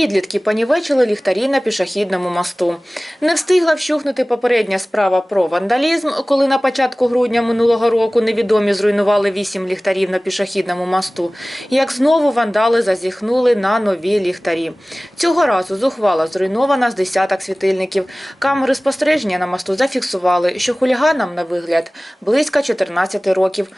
Підлітки понівечили ліхтарі на пішохідному мосту. Не встигла вщухнути попередня справа про вандалізм, коли на початку грудня минулого року невідомі зруйнували вісім ліхтарів на пішохідному мосту. Як знову вандали зазіхнули на нові ліхтарі. Цього разу зухвало зруйнована з десяток світильників. Камери спостереження на мосту зафіксували, що хуліганам на вигляд близько 14 років.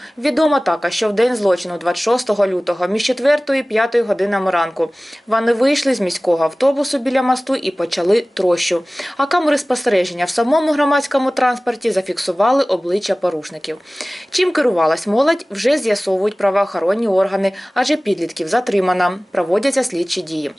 Відомо також, що в день злочину 26 лютого між 4 і 5 годинами ранку вони вийшли з міського автобусу біля мосту і почали трощу. А камери спостереження в самому громадському транспорті зафіксували обличчя порушників. Чим керувалась молодь, вже з'ясовують правоохоронні органи, адже підлітків затримано. Проводяться слідчі дії.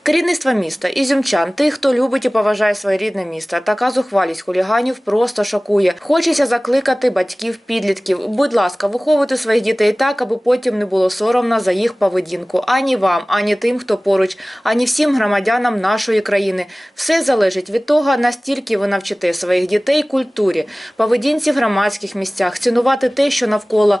Керівництво міста, ізюмчан, тих, хто любить і поважає своє рідне місто, така зухвалість хуліганів просто шокує. Хочеться закликати батьків підлітків. Будь ласка, виховуйте своїх дітей так, аби потім не було соромно за їх поведінку. Ані вам, ані тим, хто поруч, ані всім громадянам нашої країни. Все залежить від того, настільки ви навчите своїх дітей культурі, поведінці в громадських місцях, цінувати те, що навколо,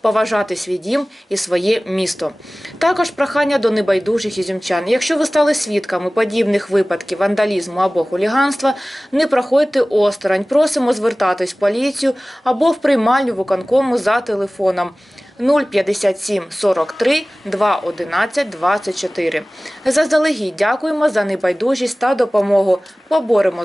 поважати свій дім і своє місто. Також прохання до небайдужих ізюмчан. Якщо ви стали свідками подібних випадків вандалізму або хуліганства, не проходьте осторонь. Просимо звертатись в поліцію або в приймальню виконкому за телефоном 057 43 211 24. Заздалегідь дякуємо за небайдужість та допомогу. Поборемо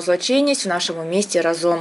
злочинність в нашому місті разом.